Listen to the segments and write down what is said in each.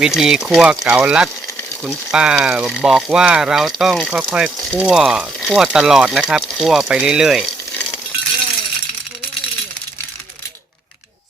วิธีคั่วเกาลัด คุณป้าบอกว่าเราต้องค่อยๆคั่วคั่วตลอดนะครับ คั่วไปเรื่อยๆ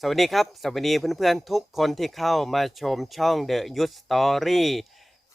สวัสดีครับ สวัสดีเพื่อนๆทุกคนที่เข้ามาชมช่อง The Youth Story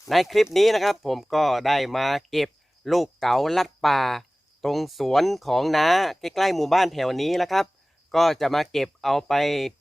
ในคลิปนี้นะครับ ผมก็ได้มาเก็บลูกเก๋าลัดป่า ตรงสวนของน้าใกล้ๆหมู่บ้านแถวนี้นะครับ ก็จะมาเก็บเอาไป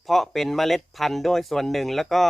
เพาะเป็นเมล็ดพันธุ์ด้วยส่วนหนึ่งแล้วก็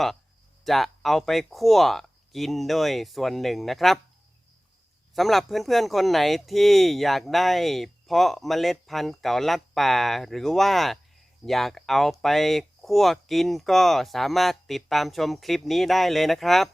จะเอาไปคั่วกินด้วยส่วนหนึ่งนะครับสำหรับเพื่อนๆคนไหนที่อยากได้เพาะเมล็ดพันธุ์เก๋าลัดป่า หรือว่าอยากเอาไปคั่วกินก็สามารถติดตามชมคลิปนี้ได้เลยนะครับ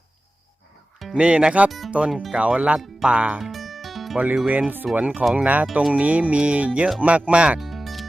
นี่นะครับต้นเก๋าลัดป่า บริเวณสวนของน้าตรงนี้มีเยอะมาก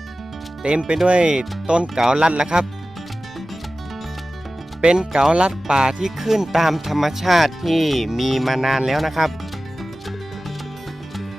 ๆ เต็มไปด้วยต้นเก๋าลัดแล้วครับ เป็นเก๋าลัดป่าที่ขึ้นตามธรรมชาติที่มีมานานแล้วนะครับ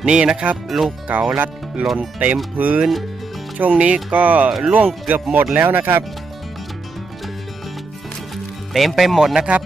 นี่นะครับลูกเก๋าลัดหล่นเต็มพื้น ช่วงนี้ก็ล่วงเกือบหมดแล้วนะครับ เต็มไปหมดนะครับ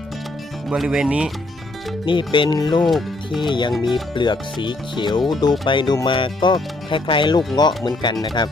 บริเวณนี้ นี่เป็นลูกที่ยังมีเปลือกสีเขียวดูไปดูมาก็คล้ายๆ ลูกเงาะเหมือนกันนะครับ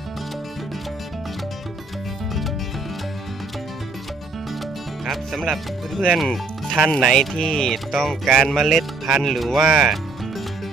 ำหรับเพื่อนๆท่านไหนที่ต้องการเมล็ดพันธุ์หรือว่า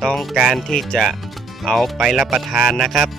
ต้องการที่จะเอาไปรับประทานนะครับ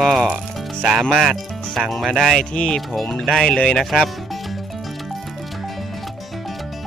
ก็สามารถสั่งมาได้ที่ผมได้เลยนะครับ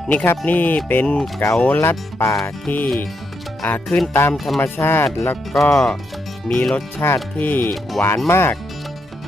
นี่ครับนี่เป็นเกาลัดป่าที่อาขึ้นตามธรรมชาติแล้วก็มีรสชาติที่หวานมาก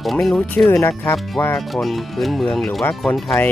ผมไม่รู้ชื่อนะครับว่าคนพื้นเมืองหรือว่าคนไทย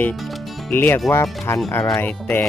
เรียกว่าพันธุ์อะไร แต่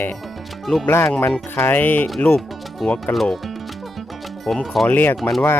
รูปร่างมันคล้ายรูปหัวกะโหลก ผมขอเรียกมันว่า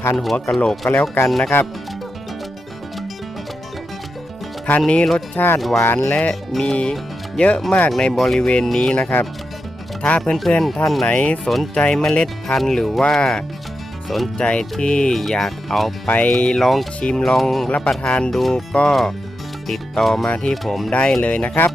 พันธุ์หัวกะโหลกก็แล้วกันนะครับ พันธุ์นี้รสชาติหวานและมีเยอะมากในบริเวณนี้นะครับ ถ้าเพื่อนๆท่านไหนสนใจเมล็ดพันธุ์หรือว่าสนใจที่อยากเอาไปลองชิมลองรับประทานดูก็ติดต่อมาที่ผมได้เลยนะครับ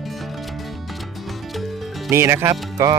นี่นะครับก็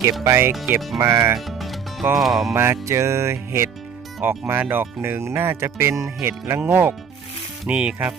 เก็บไปเก็บมา ก็มาเจอเห็ดออกมาดอกหนึ่งน่าจะเป็นเห็ดละโงก นี่ครับ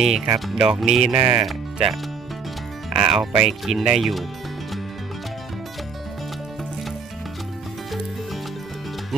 นี่ครับดอกนี้น่าจะเอาไปกินได้อยู่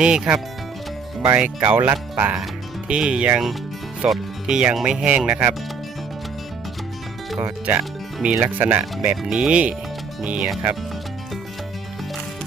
นี่ครับ ใบเกาลัดป่า ที่ยังสดที่ยังไม่แห้งนะครับ ก็จะมีลักษณะแบบนี้นี่นะครับ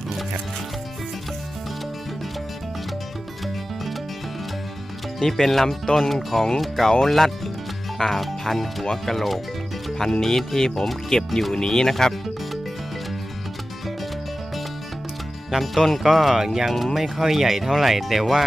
นี่ครับ นี่เป็นลำต้นของเกาลัดอ่าพันหัวกะโหลก พันนี้ที่ผมเก็บอยู่นี้นะครับ ลำต้นก็ยังไม่ค่อยใหญ่เท่าไหร่ แต่ว่า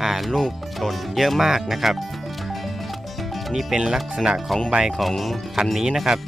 อ่าลูกหล่นเยอะมากนะครับ นี่เป็นลักษณะของใบของพันธุ์นี้นะครับ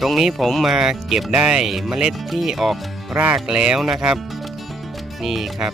ตรงนี้ผมมาเก็บได้เมล็ดที่ออกรากแล้วนะครับ นี่ครับ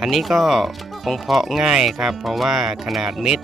อันนี้ก็คงเพาะง่ายครับ เพราะว่าขนาดเม็ด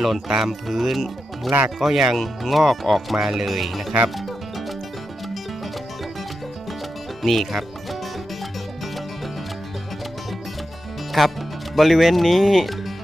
หล่นตามพื้น รากก็ยังงอกออกมาเลยนะครับ นี่ครับ ครับบริเวณนี้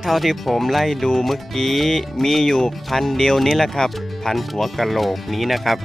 เท่าที่ผมไล่ดูเมื่อกี้มีอยู่พันเดียวนี้แหละครับ พันหัวกะโหลกนี้นะครับ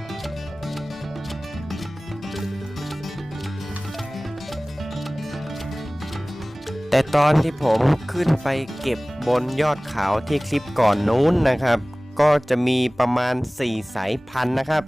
แต่ตอนที่ผมขึ้นไปเก็บบนยอดเขาที่คลิปก่อนนู้นนะครับ ก็จะมีประมาณ 4 สายพันธุ์นะครับ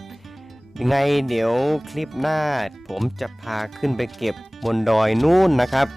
ยังไงเดี๋ยวคลิปหน้า ผมจะพาขึ้นไปเก็บบนดอยนู้นนะครับ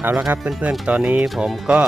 เอาละครับเพื่อนๆ ตอนนี้ผมก็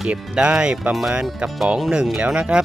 เก็บได้ประมาณกระป๋องหนึ่งแล้วนะครับ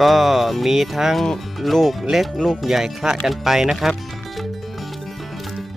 ก็มีทั้งลูกเล็กลูกใหญ่คละกันไปนะครับ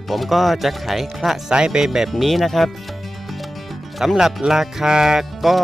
ผมก็จะไขคละไซส์ไปแบบนี้นะครับสำหรับราคาก็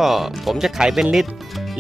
ผมจะขายเป็นลิตร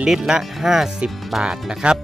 ลิตรละ 50 บาทนะครับ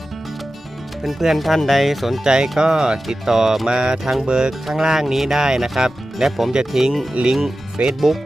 เพื่อนๆท่านใดสนใจก็ติดต่อมาทางเบอร์ข้างล่างนี้ได้นะครับ และผมจะทิ้งลิงก์ Facebook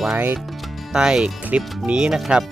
ไว้ใต้คลิปนี้นะครับ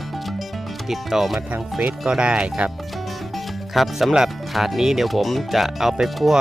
ติดต่อมาทางเฟซก็ได้ครับ ครับสำหรับถาดนี้เดี๋ยวผมจะเอาไปคั่ว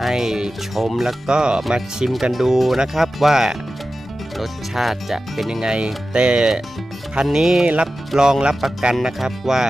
ให้ชมแล้วก็มาชิมกันดูนะครับว่ารสชาติจะเป็นยังไง แต่พันนี้รับรองรับประกันนะครับว่า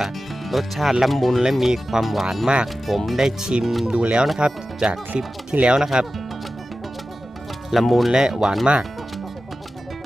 รสชาติละมุนและมีความหวานมาก ผมได้ชิมดูแล้วนะครับ จากคลิปที่แล้วนะครับละมุนและหวานมาก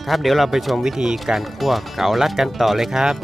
ครับเดี๋ยวเราไปชมวิธีการคั่วเกาลัดกันต่อเลยครับ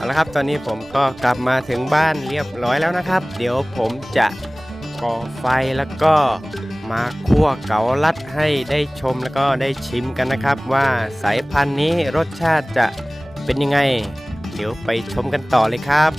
เอาละครับตอนนี้ผมก็กลับมาถึงบ้านเรียบร้อยแล้วนะครับ เดี๋ยวผมจะก่อไฟแล้วก็มาคั่วเกาลัดให้ได้ชมแล้วก็ได้ชิมกันนะครับ ว่าสายพันธุ์นี้รสชาติจะเป็นยังไง เดี๋ยวไปชมกันต่อเลยครับ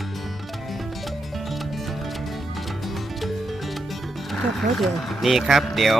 นี่ครับเดี๋ยว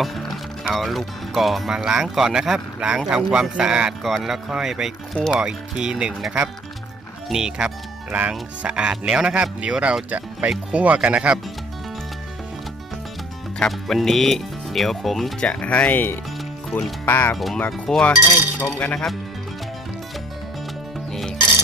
เอาลูกก่อมาล้างก่อนนะครับ ล้างทำความสะอาดก่อนแล้วค่อยไปคั่วอีกทีหนึ่งนะครับ นี่ครับล้างสะอาดแล้วนะครับ เดี๋ยวเราจะไปคั่วกันนะครับ ครับวันนี้เดี๋ยวผมจะให้คุณป้าผมมาคั่วให้ชมกันนะครับ นี่ครับ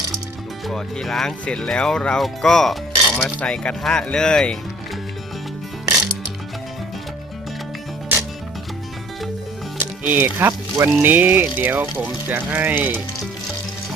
ลูกกอที่ล้างเสร็จแล้วเราก็เอามาใส่กระทะเลยนี่ครับวันนี้เดี๋ยวผมจะให้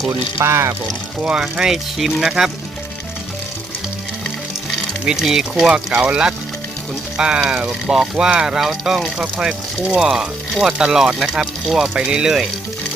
คุณป้าผมคั่วให้ชิมนะครับ วิธีคั่วเกาลัด คุณป้าบอกว่าเราต้องค่อยๆคั่วคั่วตลอดนะครับคั่วไปเรื่อยๆ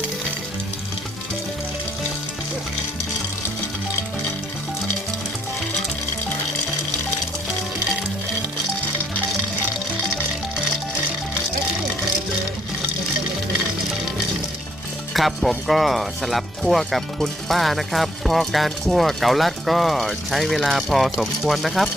ครับผมก็สลับคั่วกับคุณป้านะครับ พอการคั่วเกาลัดก็ใช้เวลาพอสมควรนะครับ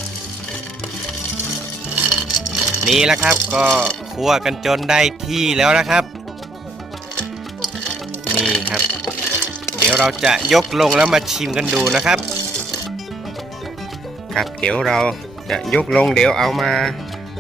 นี่แหละครับก็คั่วกันจนได้ที่แล้วนะครับ นี่ครับ เดี๋ยวเราจะยกลงแล้วมาชิมกันดูนะครับ ครับเดี๋ยวเราจะยกลงเดี๋ยวเอามา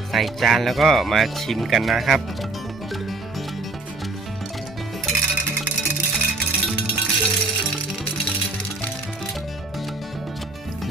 ใส่จานแล้วก็มาชิมกันนะครับ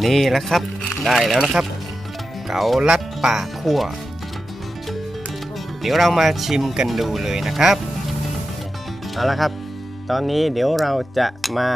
นี่แหละครับได้แล้วนะครับ เกาลัดป่าคั่ว เดี๋ยวเรามาชิมกันดูเลยนะครับเอาละครับ ตอนนี้เดี๋ยวเราจะมา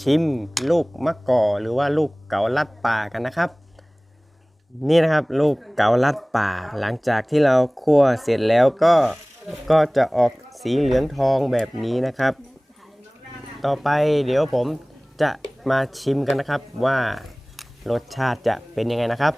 ชิมลูกมะกอหรือว่าลูกเกาลัดป่ากันนะครับ นี่นะครับลูกเกาลัดป่า หลังจากที่เราคั่วเสร็จแล้วก็ก็จะออกสีเหลืองทองแบบนี้นะครับ ต่อไปเดี๋ยวผมจะมาชิมกันนะครับว่า รสชาติจะเป็นยังไงนะครับ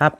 ครับ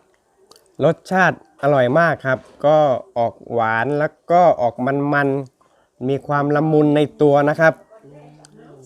รสชาติอร่อยมากครับ ก็ออกหวานแล้วก็ออกมันๆมีความละมุนในตัวนะครับ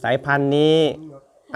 สายพันธุ์นี้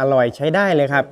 อร่อยใช้ได้เลยครับ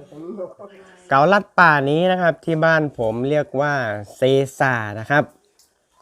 เกาลัดป่านี้นะครับที่บ้านผมเรียกว่าเซซานะครับ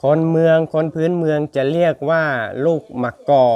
คนเมืองคนพื้นเมืองจะเรียกว่าลูกหมะกกอ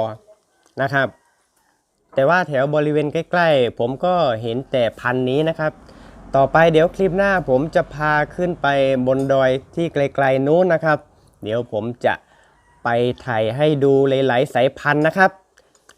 นะครับ แต่ว่าแถวบริเวณใกล้ๆ ผมก็เห็นแต่พันนี้นะครับ ต่อไปเดี๋ยวคลิปหน้าผมจะพาขึ้นไปบนดอยที่ไกลๆนู้นนะครับ เดี๋ยวผมจะไปถ่ายให้ดูหลายๆสายพันธุ์นะครับ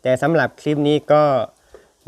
แต่สำหรับคลิปนี้ก็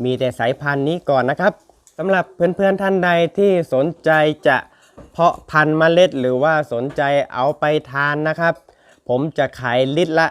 มีแต่สายพันธุ์นี้ก่อนนะครับสำหรับเพื่อนๆท่านใดที่สนใจจะ เพาะพันธุ์เมล็ดหรือว่าสนใจเอาไปทานนะครับ ผมจะขายลิตรละ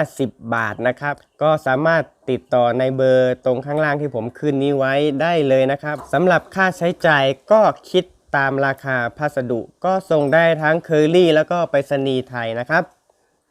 50 บาทนะครับ ก็สามารถติดต่อในเบอร์ตรงข้างล่างที่ผมขึ้นนี้ไว้ได้เลยนะครับสำหรับค่าใช้จ่ายก็คิดตามราคาพัสดุ ก็ส่งได้ทั้งเคอรี่แล้วก็ไปรษณีย์ไทยนะครับ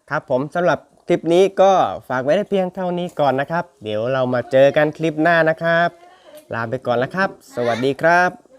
ครับผมสำหรับคลิปนี้ก็ฝากไว้ได้เพียงเท่านี้ก่อนนะครับ เดี๋ยวเรามาเจอกันคลิปหน้านะครับ ลาไปก่อนแล้วครับ สวัสดีครับ